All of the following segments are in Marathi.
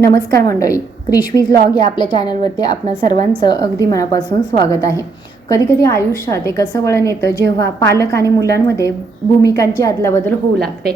नमस्कार मंडळी क्रिशवीज लॉग या आपल्या चॅनलवरती आपणा सर्वांचं अगदी मनापासून स्वागत आहे. कधीकधी आयुष्यात एक असं वळण येतं जेव्हा पालक आणि मुलांमध्ये भूमिकांची अदलाबदल होऊ लागते.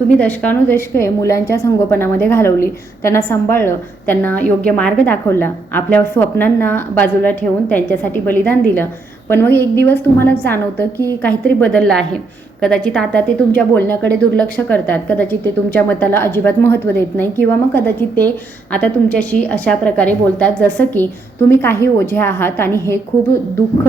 तुम्ही दशकानुदशके मुलांच्या संगोपनामध्ये घालवली त्यांना सांभाळलं त्यांना योग्य मार्ग दाखवला आपल्या स्वप्नांना बाजूला ठेवून त्यांच्यासाठी बलिदान दिलं. पण मग एक दिवस तुम्हाला जाणवतं की काहीतरी बदललं आहे. कदाचित आता ते तुमच्या बोलण्याकडे दुर्लक्ष करतात. कदाचित ते तुमच्या मताला अजिबात महत्त्व देत नाही किंवा मग कदाचित ते आता तुमच्याशी अशा प्रकारे बोलतात जसं की तुम्ही काही ओझे आहात आणि हे खूप दुःख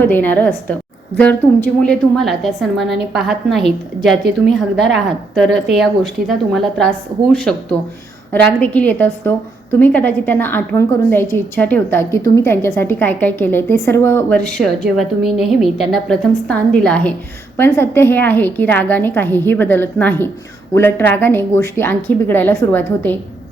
देणारं असतं. जर तुमची मुले तुम्हाला त्या सन्मानाने पाहत नाहीत ज्याचे तुम्ही हकदार आहात तर ते या गोष्टीचा तुम्हाला त्रास होऊ शकतो. राग देखील येत असतो. तुम्ही कदाचित त्यांना आठवण करून द्यायची इच्छा ठेवता की तुम्ही त्यांच्यासाठी काय काय केलं आहे ते सर्व वर्ष जेव्हा तुम्ही नेहमी त्यांना प्रथम स्थान दिलं आहे. पण सत्य हे आहे की रागाने काहीही बदलत नाही. उलट रागाने गोष्टी आणखी बिघडायला सुरुवात होते.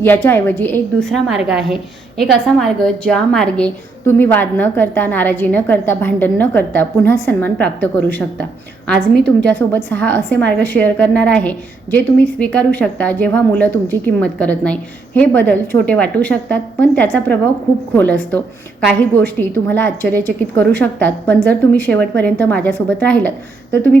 याच्याऐवजी एक दुसरा मार्ग आहे एक असा मार्ग ज्या मार्गे तुम्ही वाद न करता नाराजी न करता भांडण न करता पुन्हा सन्मान प्राप्त करू शकता. आज मी तुमच्यासोबत सहा असे मार्ग शेअर करणार आहे जे तुम्ही स्वीकारू शकता जेव्हा मुलं तुमची किंमत करत नाही. हे बदल छोटे वाटू शकतात पण त्याचा प्रभाव खूप खोल असतो. काही गोष्टी तुम्हाला आश्चर्यचकित करू शकतात पण जर तुम्ही शेवटपर्यंत माझ्यासोबत राहिलात तर तुम्ही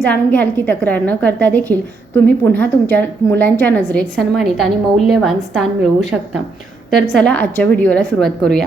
जाणून घ्याल की तक्रार न करता देखील तुम्ही पुन्हा तुमच्या मुलांच्या नजरेत सन्मानित आणि मौल्यवान स्थान मिळवू शकता. तर चला आजच्या व्हिडिओला सुरुवात करूया.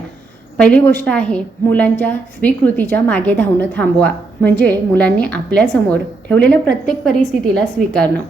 पहिली गोष्ट आहे मुलांच्या स्वीकृतीच्या मागे धावणं थांबवा. म्हणजे मुलांनी आपल्यासमोर ठेवलेल्या प्रत्येक परिस्थितीला स्वीकारणं.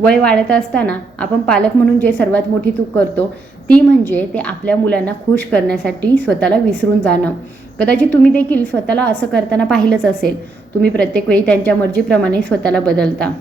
वय वाढत असताना आपण पालक म्हणून जे सर्वात मोठी चूक करतो ती म्हणजे ते आपल्या मुलांना खुश करण्यासाठी स्वतःला विसरून जाणं. कदाचित तुम्ही देखील स्वतःला असं करताना पाहिलंच असेल. तुम्ही प्रत्येक वेळी त्यांच्या मर्जीप्रमाणे स्वतःला बदलता.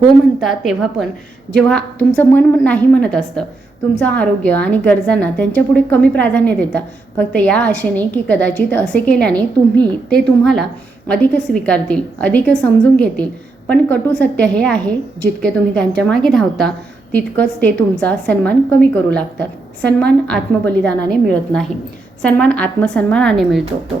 हो म्हणता तेव्हा पण जेव्हा तुमचं मन नाही म्हणत असतं तुमचं आरोग्य आणि गरजांना त्यांच्यापुढे कमी प्राधान्य देता. फक्त या आशेने की कदाचित असे केल्याने तुम्ही ते तुम्हाला अधिक स्वीकारतील अधिक समजून घेतील. पण कटू सत्य हे आहे जितके तुम्ही त्यांच्या मागे धावता तितकंच ते तुमचा सन्मान कमी करू लागतात. सन्मान आत्मबलिदानाने मिळत नाही. सन्मान आत्मसन्मानाने मिळतो तो.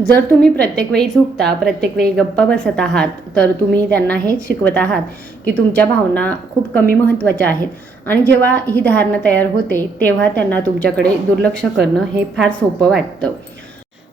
जर तुम्ही प्रत्येक वेळी झुकता प्रत्येक वेळी गप्पा बसत आहात तर तुम्ही त्यांना हेच शिकवत आहात की तुमच्या भावना खूप कमी महत्त्वाच्या आहेत. आणि जेव्हा ही धारणा तयार होते तेव्हा त्यांना तुमच्याकडे दुर्लक्ष करणं हे फार सोपं वाटतं.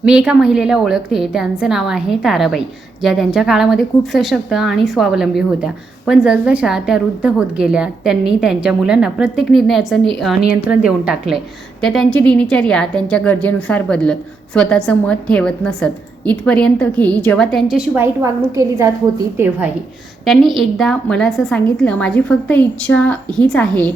मी एका महिलेला ओळखते त्यांचं नाव आहे ताराबाई ज्या त्यांच्या काळामध्ये खूप सशक्त आणि स्वावलंबी होत्या. पण जसजशा त्या वृद्ध होत गेल्या त्यांनी त्यांच्या मुलांना प्रत्येक निर्णयाचं नि नियंत्रण देऊन टाकलं आहे त्या त्यांची दिनचर्या त्यांच्या गरजेनुसार बदलत स्वतःचं मत ठेवत नसत. इथपर्यंत की जेव्हा त्यांच्याशी वाईट वागणूक केली जात होती तेव्हाही. त्यांनी एकदा मला असं सांगितलं माझी फक्त इच्छा हीच आहे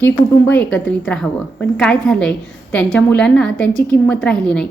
की कुटुंब एकत्रित राहावं. पण काय झालं आहे त्यांच्या मुलांना त्यांची किंमत राहिली नाही.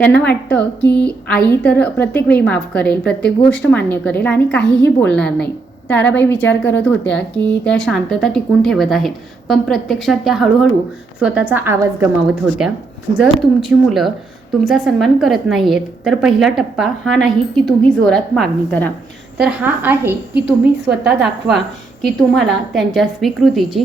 त्यांना वाटतं की आई तर प्रत्येक वेळी माफ करेल प्रत्येक गोष्ट मान्य करेल आणि काहीही बोलणार नाही. ताराबाई विचार करत होत्या की त्या शांतता टिकून ठेवत आहेत. पण प्रत्यक्षात त्या हळूहळू स्वतःचा आवाज गमावत होत्या. जर तुमची मुलं तुमचा सन्मान करत नाही आहेत तर पहिला टप्पा हा नाही की तुम्ही जोरात मागणी करा. तर हा आहे की तुम्ही स्वतः दाखवा की तुम्हाला त्यांच्या स्वीकृतीची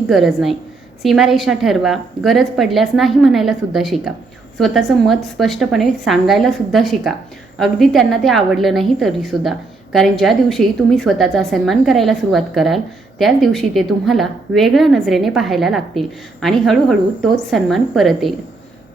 गरज नाही. सीमारेषा ठरवा. गरज पडल्यास नाही म्हणायला सुद्धा शिका. स्वतःचं मत स्पष्टपणे सांगायला सुद्धा शिका. अगदी त्यांना ते आवडलं नाही तरीसुद्धा कारण ज्या दिवशी तुम्ही स्वतःचा सन्मान करायला सुरुवात कराल त्याच दिवशी ते तुम्हाला वेगळ्या नजरेने पाहायला लागतील आणि हळूहळू तोच सन्मान परत येईल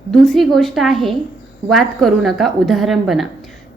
दुसरी गोष्ट आहे वाद करू नका उदाहरण बना.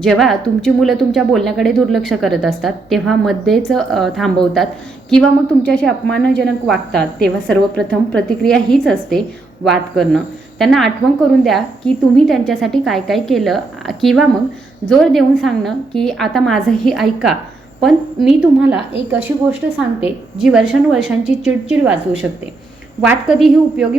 जेव्हा तुमची मुलं तुमच्या बोलण्याकडे दुर्लक्ष करत असतात तेव्हा मध्येच थांबवतात किंवा मग तुमच्याशी अपमानजनक वागतात तेव्हा सर्वप्रथम प्रतिक्रिया हीच असते वाद करणं. त्यांना आठवण करून द्या की तुम्ही त्यांच्यासाठी काय काय केलं किंवा मग जोर देऊन सांगणं की आता माझंही ऐका पण मी तुम्हाला एक अशी गोष्ट सांगते जी वर्षानुवर्षांची चिडचिड वाचवू शकते. वाद कधीही उपयोगी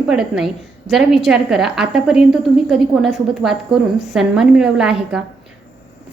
पडत नाही. जरा विचार करा आतापर्यंत तुम्ही कधी कोणासोबत वाद करून सन्मान मिळवला आहे का?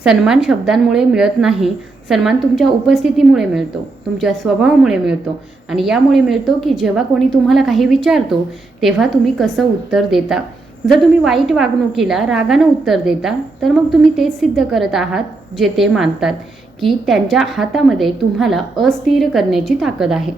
सन्मान शब्दांमुळे मिळत नाही. सन्मान तुमच्या उपस्थितीमुळे मिळतो तुमच्या स्वभावामुळे मिळतो आणि यामुळे मिळतो की जेव्हा कोणी तुम्हाला काही विचारतो तेव्हा तुम्ही कसं उत्तर देता? जर तुम्ही वाईट वागणुकीला रागानं उत्तर देता तर मग तुम्ही तेच सिद्ध करत आहात जे ते मानतात की त्यांच्या हातामध्ये तुम्हाला अस्थिर करण्याची ताकद आहे.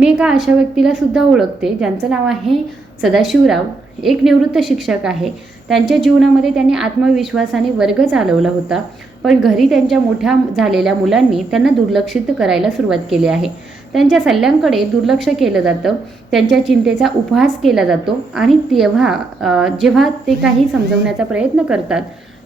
मी एका अशा व्यक्तीला सुद्धा ओळखते ज्यांचं नाव आहे सदाशिवराव. एक निवृत्त शिक्षक आहे. त्यांच्या जीवनामध्ये त्यांनी आत्मविश्वासाने वर्ग चालवला होता. पण घरी त्यांच्या मोठ्या झालेल्या मुलांनी त्यांना दुर्लक्षित करायला सुरुवात केली आहे. त्यांच्या सल्ल्यांकडे दुर्लक्ष केलं जातं त्यांच्या चिंतेचा उपहास केला जातो आणि तेव्हा जेव्हा ते काही समजवण्याचा प्रयत्न करतात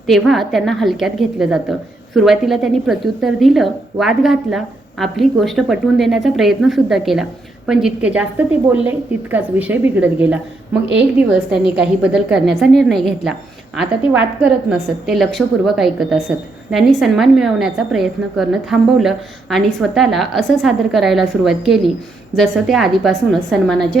तेव्हा त्यांना हलक्यात घेतलं जातं. सुरुवातीला त्यांनी प्रत्युत्तर दिलं वाद घातला आपली गोष्ट पटवून देण्याचा प्रयत्नसुद्धा केला. पण जितके जास्त ते बोलले तितकाच विषय बिघडत गेला. मग एक दिवस त्यांनी काही बदल करण्याचा निर्णय घेतला. आता ते वाद करत नसत ते लक्षपूर्वक ऐकत असत. त्यांनी सन्मान मिळवण्याचा प्रयत्न करणं थांबवलं आणि स्वतःला असं सादर करायला सुरुवात केली जसं ते आधीपासूनच सन्मानाचे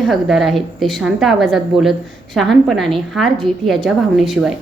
हकदार आहेत. ते शांत आवाजात बोलत शहाणपणाने हार जीत याच्या भावनेशिवाय.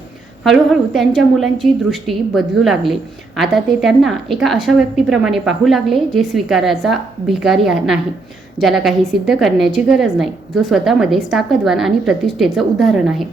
हळूहळू त्यांच्या मुलांची दृष्टी बदलू लागली. आता ते त्यांना एका अशा व्यक्तीप्रमाणे पाहू लागले जे स्वीकाराचा भिकारी नाही. ज्याला काही सिद्ध करण्याची गरज नाही जो स्वतःमध्येच ताकदवान आणि प्रतिष्ठेचं उदाहरण आहे.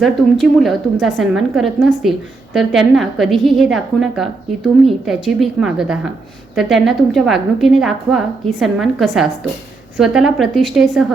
जर तुमची मुलं तुमचा सन्मान करत नसतील तर त्यांना कधीही हे दाखवू नका की तुम्ही त्याची भीक मागत आहात. तर त्यांना तुमच्या वागणुकीने दाखवा की सन्मान कसा असतो. स्वतःला प्रतिष्ठेसह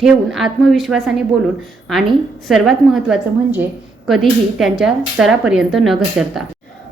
ठेवून आत्मविश्वासाने बोलून आणि सर्वात महत्त्वाचं म्हणजे कधीही त्यांच्या स्तरापर्यंत न घसरता.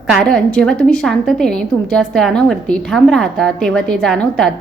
कारण जेव्हा तुम्ही शांततेने तुमच्या स्थानावरती ठाम राहता तेव्हा ते जाणवतात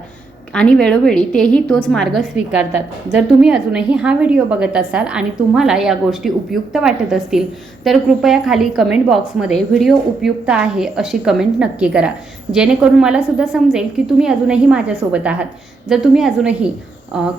आणि वेळोवेळी तेही तोच मार्ग स्वीकारतात. जर तुम्ही अजूनही हा व्हिडिओ बघत असाल आणि तुम्हाला या गोष्टी उपयुक्त वाटत असतील तर कृपया खाली कमेंट बॉक्समध्ये व्हिडिओ उपयुक्त आहे अशी कमेंट नक्की करा. जेणेकरून मला सुद्धा समजेल की तुम्ही अजूनही माझ्यासोबत आहात. जर तुम्ही अजूनही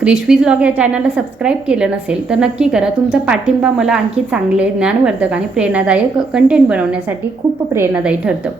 क्रिशवीज लॉग या चॅनलला सबस्क्राईब केलं नसेल तर नक्की करा. तुमचा पाठिंबा मला आणखी चांगले ज्ञानवर्धक आणि प्रेरणादायक कंटेंट बनवण्यासाठी खूप प्रेरणादायी ठरतं.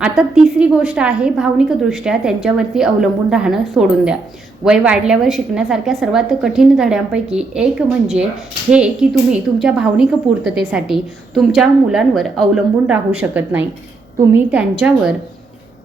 आता तिसरी गोष्ट आहे भावनिकदृष्ट्या त्यांच्यावरती अवलंबून राहणं सोडून द्या. वय वाढल्यावर शिकण्यासारख्या सर्वात कठीण धड्यांपैकी एक म्हणजे हे की तुम्ही तुमच्या भावनिक पूर्ततेसाठी तुमच्या मुलांवर अवलंबून राहू शकत नाही. तुम्ही त्यांच्यावर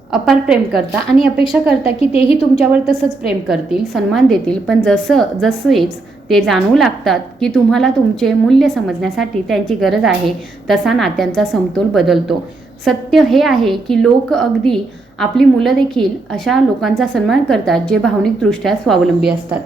अपार प्रेम करता आणि अपेक्षा करता की तेही तुमच्यावर तसंच प्रेम करतील सन्मान देतील. पण जसं जसेच ते जाणवू लागतात की तुम्हाला तुमचे मूल्य समजण्यासाठी त्यांची गरज आहे तसा नात्यांचा समतोल बदलतो. सत्य हे आहे की लोक अगदी आपली मुलं देखील अशा लोकांचा सन्मान करतात जे भावनिकदृष्ट्या स्वावलंबी असतात.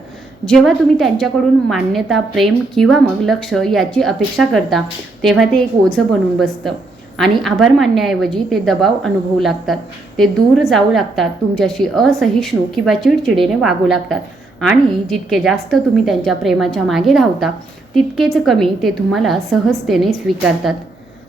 जेव्हा तुम्ही त्यांच्याकडून मान्यता प्रेम किंवा मग लक्ष याची अपेक्षा करता तेव्हा ते एक ओझं बनून बसतं. आणि आभार मानण्याऐवजी ते दबाव अनुभवू लागतात. ते दूर जाऊ लागतात तुमच्याशी असहिष्णू किंवा चिडचिडेने वागू लागतात. आणि जितके जास्त तुम्ही त्यांच्या प्रेमाच्या मागे धावता तितकेच कमी ते तुम्हाला सहजतेने स्वीकारतात.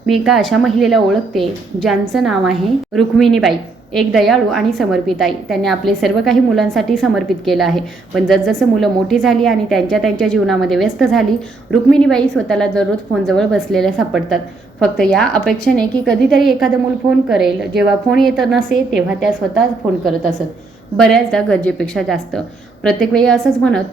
मी एका अशा महिलेला ओळखते ज्यांचं नाव आहे रुक्मिणीबाई. एक दयाळू आणि समर्पित आई. त्यांनी आपले सर्व काही मुलांसाठी समर्पित केलं आहे. पण जसजसं मुलं मोठी झाली आणि त्यांच्या त्यांच्या जीवनामध्ये व्यस्त झाली रुक्मिणीबाई स्वतःला दररोज फोनजवळ बसलेल्या सापडतात. फक्त या अपेक्षेने की कधीतरी एखादं मूल फोन करेल. जेव्हा फोन येत नसे तेव्हा त्या स्वतः फोन करत असत. बऱ्याचदा गरजेपेक्षा जास्त. प्रत्येक वेळी असंच म्हणत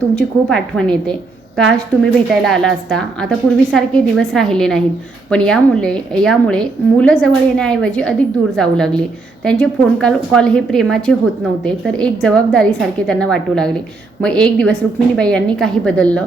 तुमची खूप आठवण येते. काश तुम्ही भेटायला आला असता. आता पूर्वीसारखे दिवस राहिले नाहीत. पण यामुळे यामुळे मुलं जवळ येण्याऐवजी अधिक दूर जाऊ लागली. त्यांचे फोन कॉल कॉल हे प्रेमाचे होत नव्हते तर एक जबाबदारीसारखे त्यांना वाटू लागले. मग एक दिवस रुक्मिणीबाई यांनी काही बदललं.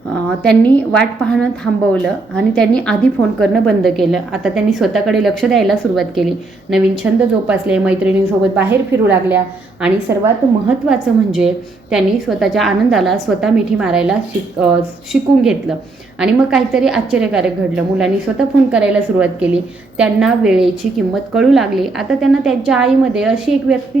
त्यांनी वाट पाहणं थांबवलं आणि त्यांनी आधी फोन करणं बंद केलं. आता त्यांनी स्वतःकडे लक्ष द्यायला सुरुवात केली. नवीन छंद जोपासले मैत्रिणींसोबत बाहेर फिरू लागल्या आणि सर्वात महत्त्वाचं म्हणजे त्यांनी स्वतःच्या आनंदाला स्वतः मिठी मारायला शिक शिकून घेतलं. आणि मग काहीतरी आश्चर्यकारक घडलं. मुलांनी स्वतः फोन करायला सुरुवात केली. त्यांना वेळेची किंमत कळू लागली. आता त्यांना त्यांच्या आईमध्ये अशी एक व्यक्ती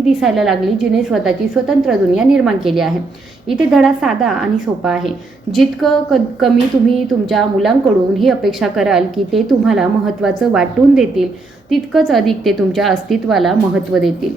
दिसायला लागली जिने स्वतःची स्वतंत्र दुनिया निर्माण केली आहे. इथे धडा साधा आणि सोपा आहे. जितकं क कमी तुम्ही तुमच्या मुलांकडून ही अपेक्षा कराल की ते तुम्हाला महत्त्वाचं वाटून देतील तितकंच अधिक ते तुमच्या अस्तित्वाला महत्त्व देतील.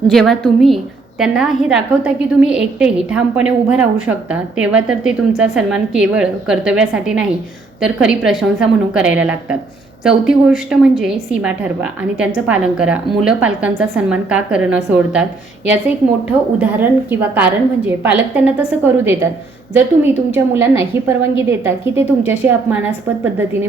जेव्हा तुम्ही त्यांना हे दाखवता की तुम्ही एकटेही ठामपणे उभं राहू शकता तेव्हा तर ते तुमचा सन्मान केवळ कर्तव्यासाठी नाही तर खरी प्रशंसा म्हणून करायला लागतात. चौथी गोष्ट म्हणजे सीमा ठरवा आणि त्यांचं पालन करा. मुलं पालकांचा सन्मान का करणं सोडतात? याचं एक मोठं उदाहरण किंवा कारण म्हणजे पालक त्यांना तसं करू देतात. जर तुम्ही तुमच्या मुलांना ही परवानगी देता की ते तुमच्याशी अपमानास्पद पद्धतीने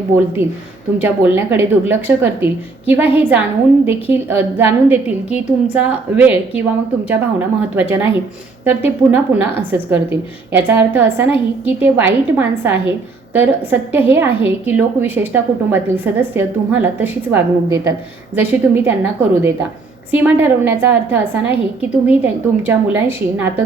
बोलतील तुमच्या बोलण्याकडे दुर्लक्ष करतील किंवा हे जाणवून देखील जाणून देतील की तुमचा वेळ किंवा मग तुमच्या भावना महत्त्वाच्या नाहीत तर ते पुन्हा पुन्हा असंच करतील. याचा अर्थ असा नाही की ते वाईट माणसं आहेत तर सत्य हे आहे की लोक विशेषतः कुटुंबातील सदस्य तुम्हाला तशीच वागणूक देतात जशी तुम्ही त्यांना करू देता. सीमा ठरवण्याचा अर्थ असा नाही की तुम्ही त्या तुमच्या मुलांशी नातं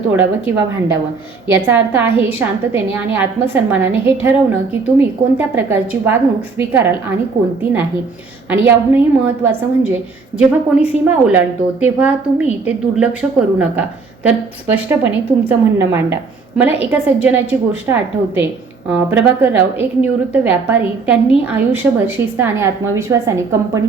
तोडावं किंवा भांडावं. याचा अर्थ आहे शांततेने आणि आत्मसन्मानाने हे ठरवणं की तुम्ही कोणत्या प्रकारची वागणूक स्वीकाराल आणि कोणती नाही. आणि याहूनही महत्त्वाचं म्हणजे जेव्हा कोणी सीमा ओलांडतो तेव्हा तुम्ही ते दुर्लक्ष करू नका. तर स्पष्टपणे तुमचं म्हणणं मांडा. मला एका सज्जनाची गोष्ट आठवते. प्रभाकरराव एक निवृत्त व्यापारी त्यांनी आयुष्यभर शिस्त आणि आत्मविश्वासाने कंपनी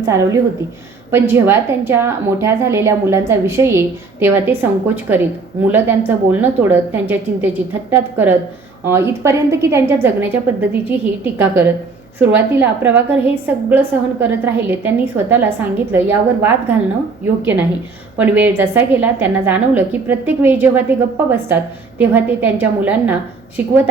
चालवली होती. पण जेव्हा त्यांच्या मोठ्या झालेल्या मुलांचा विषय येईल तेव्हा ते संकोच करीत. मुलं त्यांचं बोलणं तोडत त्यांच्या चिंतेची थट्टात करत इथपर्यंत की त्यांच्या जगण्याच्या पद्धतीचीही टीका करत. सुरुवातीला प्रभाकर हे सगळं सहन करत राहिले. त्यांनी स्वतःला सांगितलं यावर वाद घालणं योग्य नाही. पण वेळ जसा गेला त्यांना जाणवलं की प्रत्येक वेळी जेव्हा ते गप्प बसतात तेव्हा ते त्यांच्या मुलांना शिकवत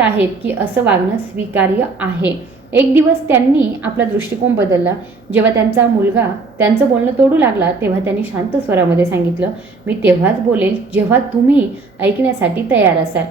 आहेत की असं वागणं स्वीकार्य आहे. एक दिवस त्यांनी आपला दृष्टिकोन बदलला. जेव्हा त्यांचा मुलगा त्यांचं बोलणं तोडू लागला तेव्हा त्यांनी शांत स्वरामध्ये सांगितलं मी तेव्हाच बोलेल जेव्हा तुम्ही ऐकण्यासाठी तयार असाल.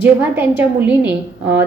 जेव्हा त्यांच्या मुलीने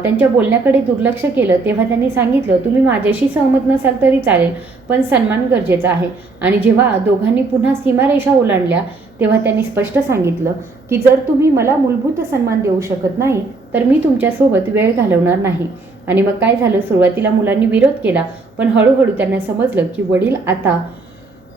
त्यांच्या बोलण्याकडे दुर्लक्ष केलं तेव्हा त्यांनी सांगितलं तुम्ही माझ्याशी सहमत नसाल तरी चालेल पण सन्मान गरजेचा आहे. आणि जेव्हा दोघांनी पुन्हा सीमारेषा ओलांडल्या तेव्हा त्यांनी स्पष्ट सांगितलं की जर तुम्ही मला मूलभूत सन्मान देऊ शकत नाही तर मी तुमच्यासोबत वेळ घालवणार नाही. आणि मग काय झालं? सुरुवातीला मुलांनी विरोध केला पण हळूहळू त्यांना समजलं की वडील आता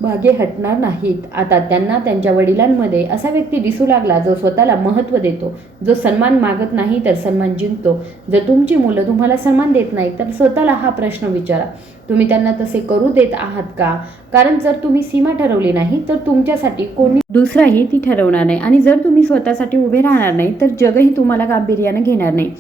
मागे हटणार नाहीत. आता त्यांना त्यांच्या वडिलांमध्ये असा व्यक्ती दिसू लागला जो स्वतःला महत्त्व देतो जो सन्मान मागत नाही तर सन्मान जिंकतो. जर तुमची मुलं तुम्हाला सन्मान देत नाही तर स्वतःला हा प्रश्न विचारा. तुम्ही त्यांना तसे करू देत आहात का? कारण जर तुम्ही सीमा ठरवली नाही तर तुमच्यासाठी कोणी दुसराही ती ठरवणार नाही. आणि जर तुम्ही स्वतःसाठी उभे राहणार नाही तर जगही तुम्हाला गांभीर्यानं घेणार नाही.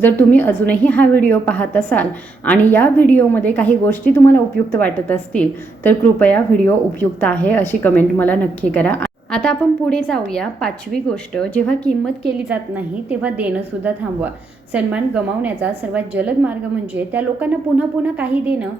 जर तुम्ही अजूनही हा व्हिडिओ पाहत असाल आणि या व्हिडिओमध्ये काही गोष्टी तुम्हाला उपयुक्त वाटत असतील तर कृपया व्हिडिओ उपयुक्त आहे अशी कमेंट मला नक्की करा. आता आपण पुढे जाऊया. पाचवी गोष्ट जेव्हा किंमत केली जात नाही तेव्हा देणं सुद्धा थांबवा. सन्मान गमावण्याचा सर्वात जलद मार्ग म्हणजे त्या लोकांना पुन्हा पुन्हा काही देणं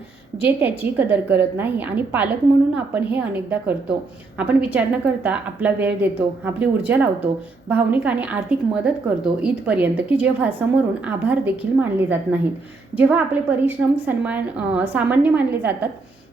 जे त्याची कदर करत नाही आणि पालक म्हणून आपण हे अनेकदा करतो. आपण विचार न करता आपला वेळ देतो आपली ऊर्जा लावतो भावनिक आणि आर्थिक मदत करतो इथपर्यंत की जेव्हा समोरून आभार देखील मानले जात नाहीत. जेव्हा आपले परिश्रम सन्मान सामान्य मानले जातात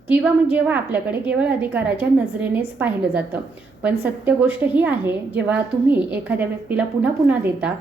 किंवा मग जेव्हा आपल्याकडे केवळ अधिकाराच्या नजरेनेच पाहिलं जातं. पण सत्य गोष्ट ही आहे जेव्हा तुम्ही एखाद्या व्यक्तीला पुन्हा पुन्हा देता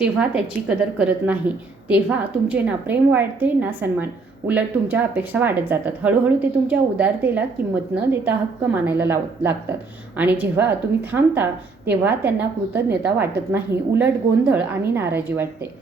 तेव्हा त्याची कदर करत नाही. तेव्हा तुमचे ना प्रेम वाढते ना सन्मान. उलट तुमच्या अपेक्षा वाढत जातात. हळूहळू ते तुमच्या उदारतेला किंमत न देता हक्क मानायला लाव लागतात. आणि जेव्हा तुम्ही थांबता तेव्हा त्यांना कृतज्ञता वाटत नाही. उलट गोंधळ आणि नाराजी वाटते.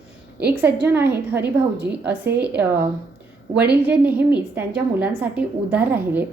एक सज्जन आहेत हरिभाऊजी. असे वडील जे नेहमीच त्यांच्या मुलांसाठी उदार राहिले.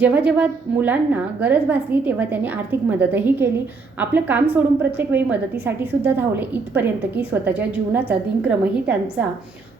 जेव्हा जेव्हा मुलांना गरज भासली तेव्हा त्यांनी आर्थिक मदतही केली. आपलं काम सोडून प्रत्येक वेळी मदतीसाठी सुद्धा धावले. इथपर्यंत की स्वतःच्या जीवनाचा दिनक्रमही त्यांचा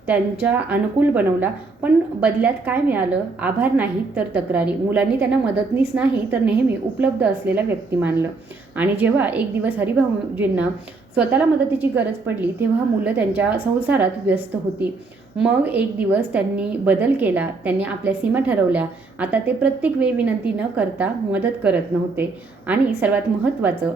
त्यांच्या अनुकूल बनवला. पण बदल्यात काय मिळालं? आभार नाही तर तक्रारी. मुलांनी त्यांना मदतनीस नाही तर नेहमी उपलब्ध असलेला व्यक्ती मानलं. आणि जेव्हा एक दिवस हरिभाऊजींना स्वतःला मदतीची गरज पडली तेव्हा मुलं त्यांच्या संसारात व्यस्त होती. मग एक दिवस त्यांनी बदल केला त्यांनी आपल्या सीमा ठरवल्या. आता ते प्रत्येक वेळी विनंती न करता मदत करत नव्हते. आणि सर्वात महत्त्वाचं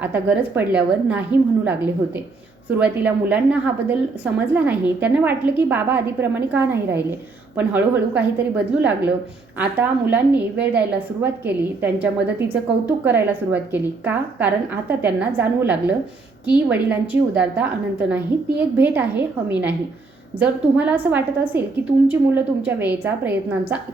आता गरज पडल्यावर नाही म्हणू लागले होते. सुरुवातीला मुलांना हा बदल समजला नाही. त्यांना वाटलं की बाबा आधीप्रमाणे का नाही राहिले. पण हळूहळू काहीतरी बदलू लागलं. आता मुलांनी वेळ द्यायला सुरुवात केली. त्यांच्या मदतीचं कौतुक करायला सुरुवात केली. का? कारण आता त्यांना जाणवू लागलं की वडिलांची उदारता अनंत नाही. ती एक भेट आहे हमी नाही. जर तुम्हाला असं वाटत असेल की तुमची मुलं तुमच्या वेळेचा प्रयत्नांचा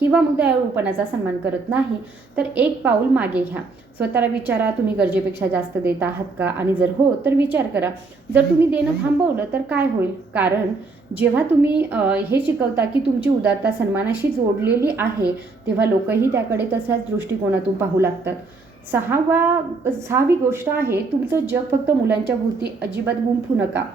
किंवा मग दयाळूपणाचा सन्मान करत नाही तर एक पाऊल मागे घ्या. स्वतःला विचारा तुम्ही गरजेपेक्षा जास्त देत आहात का? आणि जर हो तर विचार करा. जर तुम्ही देणं थांबवलं तर काय होईल? कारण जेव्हा तुम्ही हे शिकवता की तुमची उदारता सन्मानाशी जोडलेली आहे तेव्हा लोकही त्याकडे तशाच दृष्टिकोनातून पाहू लागतात. सहावा सहावी गोष्ट आहे तुमचं जग फक्त मुलांच्या भोवती अजिबात गुंफू नका.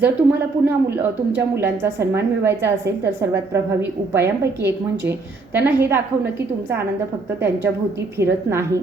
जर तुम्हाला पुन्हा मुल तुमच्या मुलांचा सन्मान मिळवायचा असेल तर सर्वात प्रभावी उपायांपैकी एक म्हणजे त्यांना हे दाखवणं की तुमचा आनंद फक्त त्यांच्याभोवती फिरत नाही.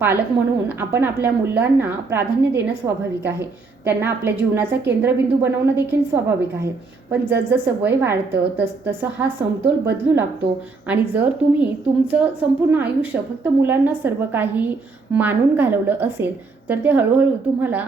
पालक म्हणून आपण आपल्या मुलांना प्राधान्य देणं स्वाभाविक आहे. त्यांना आपल्या जीवनाचा केंद्रबिंदू बनवणं देखील स्वाभाविक आहे. पण जसजसं वय वाढतं तस तसं हा समतोल बदलू लागतो आणि जर तुम्ही तुमचं संपूर्ण आयुष्य फक्त मुलांना सर्व काही मानून घालवलं असेल तर ते हळूहळू तुम्हाला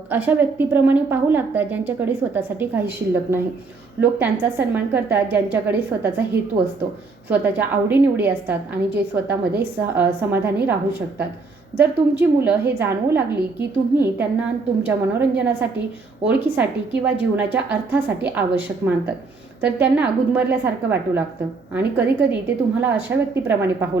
अशा व्यक्तीप्रमाणे पाहू लागतात ज्यांच्याकडे स्वतःसाठी काही शिल्लक नाही. लोक त्यांचा सन्मान करतात ज्यांच्याकडे स्वतःचा हेतू असतो. स्वतःच्या आवडीनिवडी असतात आणि जे स्वतःमध्ये स समाधानी राहू शकतात. जर तुमची मुलं हे जाणवू लागली की तुम्ही त्यांना तुमच्या मनोरंजनासाठी ओळखीसाठी किंवा जीवनाच्या अर्थासाठी आवश्यक मानतात तर त्यांना गुदमरल्यासारखं वाटू लागतं. आणि कधीकधी ते तुम्हाला अशा व्यक्तीप्रमाणे पाहू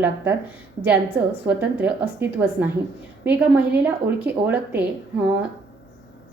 लागतात ज्यांचं स्वतंत्र अस्तित्वच नाही. मी एका महिलेला ओळखी ओळखते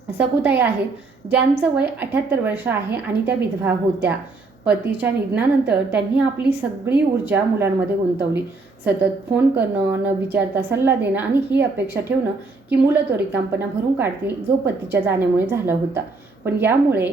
सकुताई आहेत ज्यांचं वय अठ्याहत्तर वर्ष आहे आणि त्या विधवा होत्या. पतीच्या निधनानंतर त्यांनी आपली सगळी ऊर्जा मुलांमध्ये गुंतवली. सतत फोन करणं न विचारता सल्ला देणं आणि ही अपेक्षा ठेवणं की मुलं तो रिकामपणा भरून काढतील जो पतीच्या जाण्यामुळे झाला होता. पण यामुळे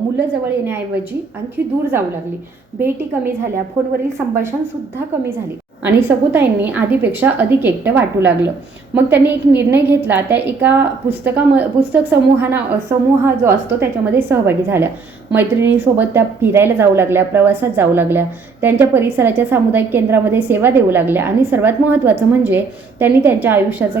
मुलं जवळ येण्याऐवजी आणखी दूर जाऊ लागली. भेटी कमी झाल्या फोनवरील संभाषणसुद्धा कमी झाली. आणि सगुताईंनी आधीपेक्षा अधिक एकटं वाटू लागलं. मग त्यांनी एक निर्णय घेतला त्या एका पुस्तकाम पुस्तक समूहाना समूह जो असतो त्याच्यामध्ये सहभागी झाल्या. मैत्रिणींसोबत त्या फिरायला जाऊ लागल्या प्रवासात जाऊ लागल्या. त्यांच्या परिसराच्या सामुदायिक केंद्रामध्ये सेवा देऊ लागल्या आणि सर्वात महत्त्वाचं म्हणजे त्यांनी त्यांच्या आयुष्याचा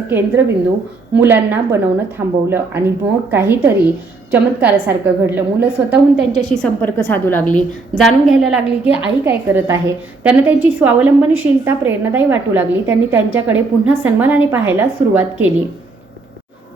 केंद्रबिंदू मुलांना बनवणं थांबवलं आणि मग काहीतरी चमत्कारासारखं घडलं. मुलं स्वतःहून त्यांच्याशी संपर्क साधू लागली. जाणून घ्यायला लागली की आई काय करत आहे. त्यांना त्यांची स्वावलंबनशीलता प्रेरणादायी वाटू लागली. त्यांनी त्यांच्याकडे पुन्हा सन्मानाने पाहायला सुरुवात केली.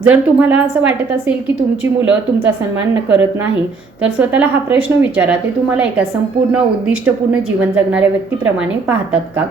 जर तुम्हाला असं वाटत असेल की तुमची मुलं तुमचा सन्मान न करत नाही तर स्वतःला हा प्रश्न विचारा. ते तुम्हाला एका संपूर्ण उद्दिष्टपूर्ण जीवन जगणाऱ्या व्यक्तीप्रमाणे पाहतात का?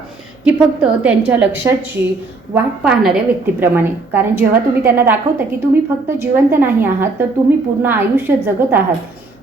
की फक्त त्यांच्या लक्षाची वाट पाहणाऱ्या व्यक्तीप्रमाणे. कारण जेव्हा तुम्ही त्यांना दाखवता की तुम्ही फक्त जिवंत नाही आहात तर तुम्ही पूर्ण आयुष्य जगत आहात.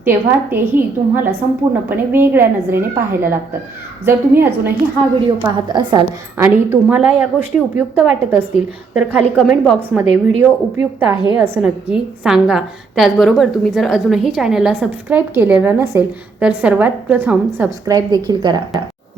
तेव्हा तेही तुम्हाला संपूर्णपणे वेगळ्या नजरेने पाहायला लागतात जर तुम्ही अजूनही हा व्हिडिओ पाहत असाल आणि तुम्हाला या गोष्टी उपयुक्त वाटत असतील तर खाली कमेंट बॉक्समध्ये व्हिडिओ उपयुक्त आहे असं नक्की सांगा. त्याचबरोबर तुम्ही जर अजूनही चॅनलला सबस्क्राईब केलेलं नसेल तर सर्वात प्रथम सबस्क्राईब देखील करा.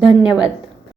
धन्यवाद.